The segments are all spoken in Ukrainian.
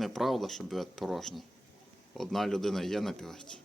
Неправда, що бювет порожній. Одна людина є на бюветі.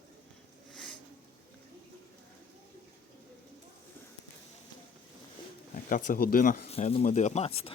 Яка це година? Я думаю, 19.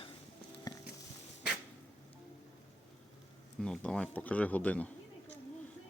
Ну, давай покажи годину.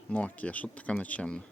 Nokia, що таке нечемне?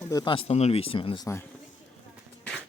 Ну, 19.08, я не знаю.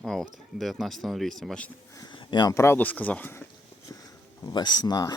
А от, 19.08, бачите. Я вам правду сказав. Весна.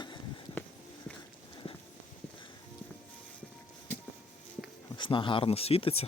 Весна гарно світиться.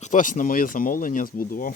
Хтось на моє замовлення збудував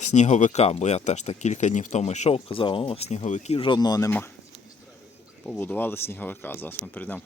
сніговика, бо я теж так кілька днів тому йшов, казав, о, сніговиків жодного нема. Побудували сніговика. Зараз ми прийдемо,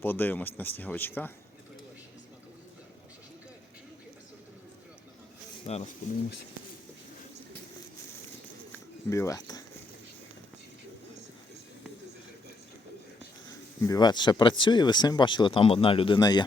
подивимось на сніговичка. Зараз подивимось. Бівет. Бівет ще працює, ви самі бачили, там одна людина є.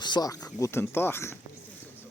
Гусак, гутентах.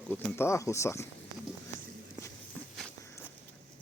Гутентах, гусак.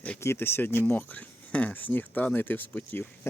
Який ти сьогодні мокрий. Сніг тане ти вспотів.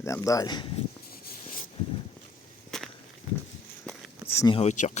Йдемо далі. Сніговичок.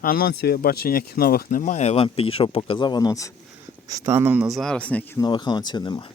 Анонсів я бачу ніяких нових немає. Я вам підійшов, показав анонс. Станом на зараз ніяких нових анонсів немає.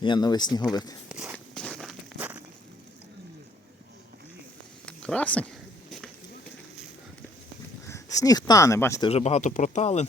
Є новий сніговик. Красень. Сніг тане, бачите, вже багато проталин.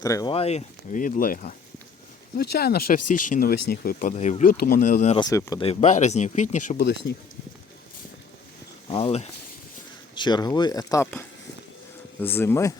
Триває відлига. Звичайно, що в січні новий сніг випадає, в лютому не один раз випадає, в березні, в квітні ще буде сніг. Але черговий етап зими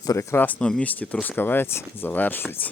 в прекрасному місті Трускавець завершується.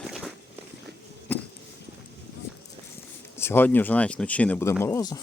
Сьогодні вже навіть вночі не буде морозу.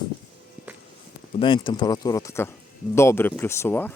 В день температура така добре плюсова.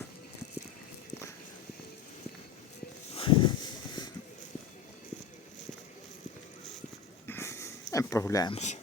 І прогуляємося.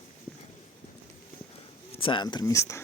В центр міста.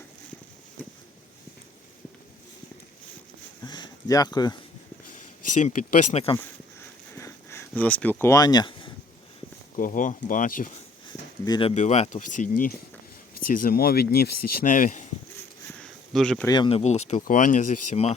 Дякую всім підписникам за спілкування, кого бачив біля бювету в ці дні, в ці зимові дні, в січневі. Дуже приємне було спілкування зі всіма.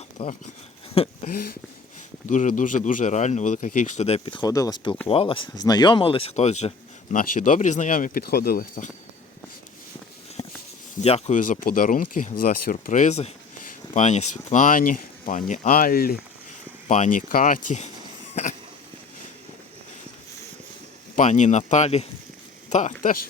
Дуже-дуже дуже реально велика кількість людей підходила, спілкувалась, знайомились, хтось вже наші добрі знайомі підходили. Так. Дякую за подарунки, за сюрпризи. Пані Світлані, пані Аллі, пані Каті, пані Наталі. Та, теж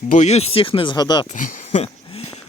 боюсь всіх не згадати.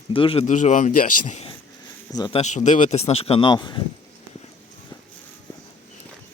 Дуже-дуже вам вдячний за те, що дивитесь наш канал.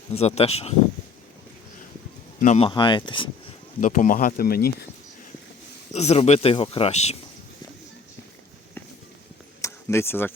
За те, що намагаєтесь допомагати мені зробити його кращим. Дивіться, так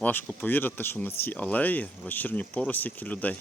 важко повірити, що на цій алеї в вечірню пору стільки людей.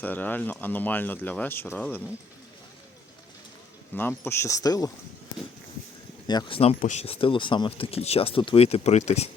Це реально аномально для вечора, але ну, нам пощастило. Якось нам пощастило саме в такий час тут вийти пройтись.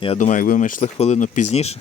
Я думаю, якби ми йшли хвилину пізніше.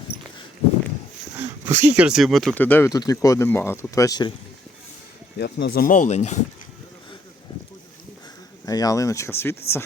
По скільки разів ми тут йдемо і тут нікого нема, а тут ввечері як на замовлення. А ялиночка світиться.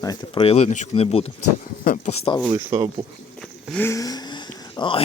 Знаєте, про ялиночку не будемо. Поставили, слава Богу. Ой.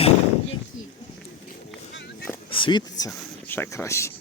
Світиться ще краще.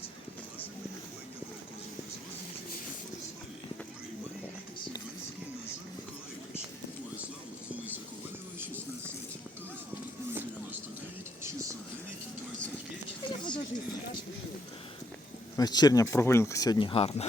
Вечірня прогулянка сьогодні гарна.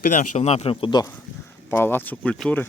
Підемо ще в напрямку до Палацу культури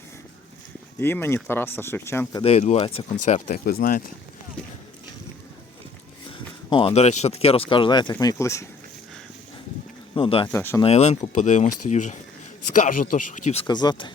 імені Тараса Шевченка, де відбуваються концерти, як ви знаєте. О, до речі, що таке розкажу, знаєте, як мені колись. Ну дайте, що на ялинку подивимось тоді вже. Скажу то, що хотів сказати.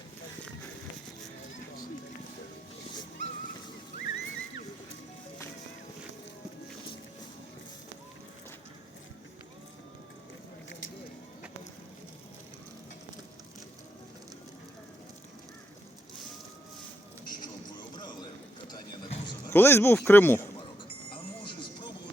Колись був в Криму.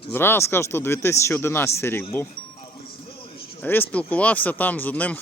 Зразу скажу, що 2011 рік був. Я спілкувався там з одним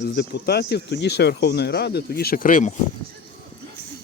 з депутатів, тоді ще Верховної Ради, тоді ще Криму.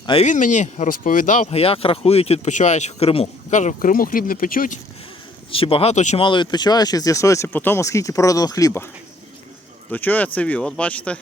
А він мені розповідав, як рахують відпочиваючих в Криму. Каже, в Криму хліб не печуть, чи багато, чи мало відпочиваючих, з'ясується по тому, скільки продано хліба. До чого я це вів? От бачите,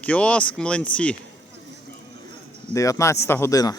кіоск млинці. 19 година.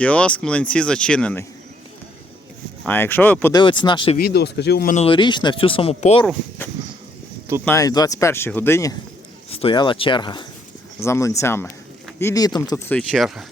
Кіоск млинці зачинений. А якщо ви подивитесь наше відео, скажімо, минулорічне, в цю саму пору, тут навіть в 21 годині стояла черга за млинцями. І літом тут стоїть черга.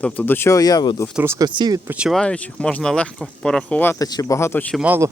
Тобто до чого я веду? В Трускавці відпочиваючих можна легко порахувати, чи багато, чи мало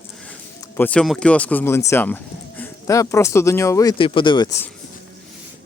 по цьому кіоску з млинцями. Треба просто до нього вийти і подивитися.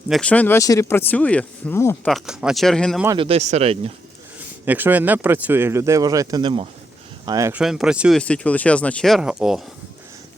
Якщо він ввечері працює, ну так, а черги нема, людей середньо. Якщо він не працює, людей вважайте нема. А якщо він працює, стоїть величезна черга, о,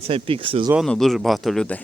це пік сезону, дуже багато людей.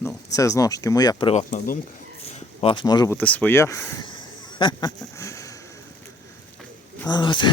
Ну, це знову ж таки моя приватна думка. У вас може бути своя. От.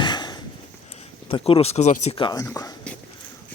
Таку розказав цікавинку.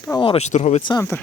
Праворуч торговий центр.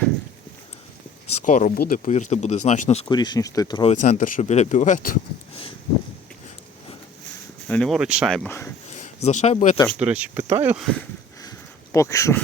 Скоро буде, повірте, буде значно скоріше, ніж той торговий центр, що біля бювету. Ліворуч шайба. За шайбу я теж, до речі, питаю. Поки що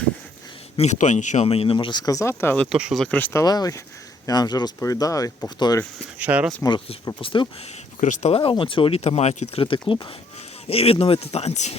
ніхто нічого мені не може сказати, але то, що за кришталевий, я вам вже розповідав і повторю ще раз, може хтось пропустив. В кришталевому цього літа мають відкрити клуб і відновити танці.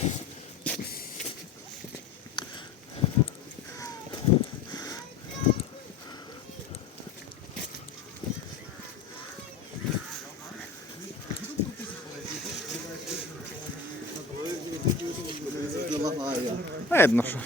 Видно, що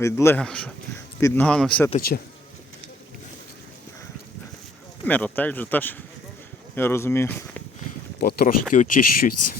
відлига, що під ногами все тече. Міротель вже теж, я розумію, потрошки очищується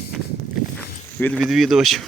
від відвідувачів.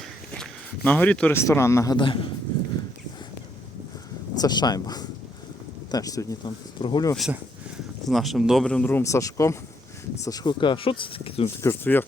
На горі то ресторан, нагадаю. Це шайба. Теж сьогодні там прогулювався з нашим добрим другом Сашком. Сашко каже, що це таке? Кажу, «То як?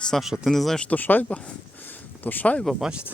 Саша, ти не знаєш, що шайба? То шайба, бачите?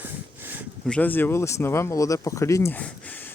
Вже з'явилось нове молоде покоління,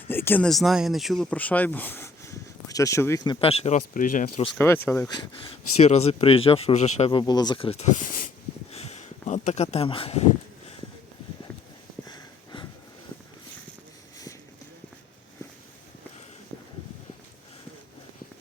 яке не знає не чуло про шайбу. Хоча чоловік не перший раз приїжджає в Трускавець, але як всі рази приїжджав, що вже шайба була закрита. От така тема.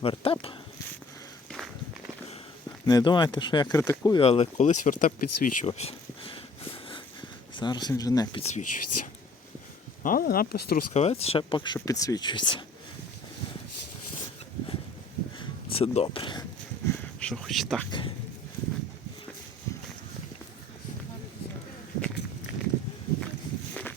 Вертеп. Не думайте, що я критикую, але колись вертеп підсвічувався. Зараз він вже не підсвічується. Але напис трускавець ще поки що підсвічується. Це добре. Що хоч так.